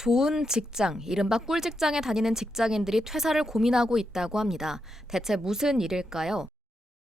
좋은 직장, 이른바 꿀직장에 다니는 직장인들이 퇴사를 고민하고 있다고 합니다. 대체 무슨 일일까요?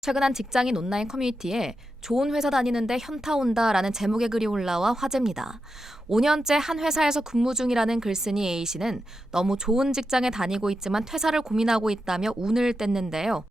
최근 한 직장인 온라인 커뮤니티에 좋은 회사 다니는데 현타 온다 라는 제목의 글이 올라와 화제입니다. 5년째 한 회사에서 근무 중이라는 글쓴이 A씨는 너무 좋은 직장에 다니고 있지만 퇴사를 고민하고 있다며 운을 뗐는데요.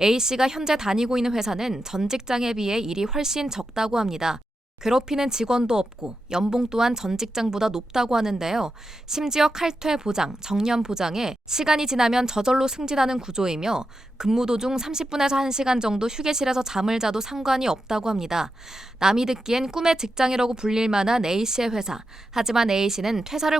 A씨가 현재 다니고 있는 회사는 전 직장에 비해 일이 훨씬 적다고 합니다. 괴롭히는 직원도 없고 연봉 또한 전 직장보다 높다고 하는데요. 심지어 칼퇴 보장, 정년 보장에 시간이 지나면 저절로 승진하는 구조이며 근무 도중 30분에서 1시간 정도 휴게실에서 잠을 자도 상관이 없다고 합니다. 남이 듣기엔 꿈의 직장이라고 불릴 만한 A씨의 회사. 하지만 A씨는 퇴사를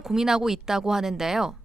고민하고 있다고 하는데요.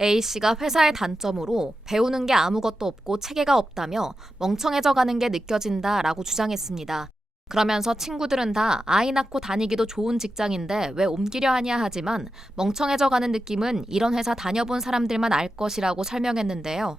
A씨가 회사의 단점으로 배우는 게 아무것도 없고 체계가 없다며 멍청해져 가는 게 느껴진다라고 주장했습니다. 그러면서 친구들은 다 아이 낳고 다니기도 좋은 직장인데 왜 옮기려 하냐 하지만 멍청해져 가는 느낌은 이런 회사 다녀본 사람들만 알 것이라고 설명했는데요.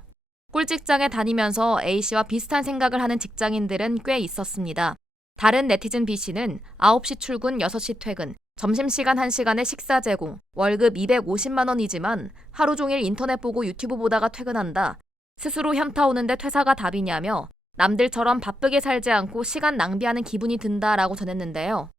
꿀직장에 다니면서 A씨와 비슷한 생각을 하는 직장인들은 꽤 있었습니다. 다른 네티즌 B씨는 9시 출근, 6시 퇴근, 점심시간 1시간에 식사 제공, 월급 250만 원이지만 하루 종일 인터넷 보고 유튜브 보다가 퇴근한다. 스스로 현타 오는데 퇴사가 답이냐며 남들처럼 바쁘게 살지 않고 시간 낭비하는 기분이 든다라고 전했는데요.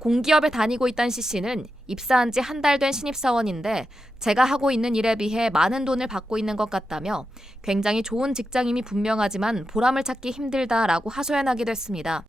공기업에 다니고 있던 C씨는 입사한 지 한 달 된 신입사원인데 제가 하고 있는 일에 비해 많은 돈을 받고 있는 것 같다며 굉장히 좋은 직장임이 분명하지만 보람을 찾기 힘들다라고 하소연하기도 했습니다.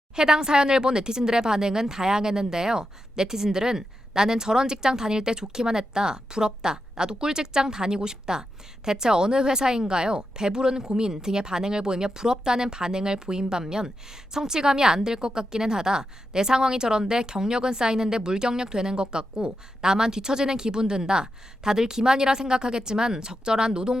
해당 사연을 본 네티즌들의 반응은 다양했는데요. 네티즌들은 나는 저런 직장 다닐 때 좋기만 했다. 부럽다. 나도 꿀직장 다니고 싶다. 대체 어느 회사인가요? 배부른 고민 등의 반응을 보이며 부럽다는 반응을 보인 반면 성취감이 안들것 같기는 하다. 내 상황이 저런데 경력은 쌓이는데 물경력 되는 것 같고 나만 뒤처지는 기분 든다. 다들 기만이라 생각하겠지만 적절한 노동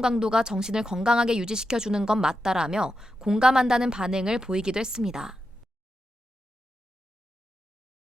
강도가 정신을 건강하게 유지시켜 주는 건 맞다라며 공감한다는 반응을 보이기도 했습니다.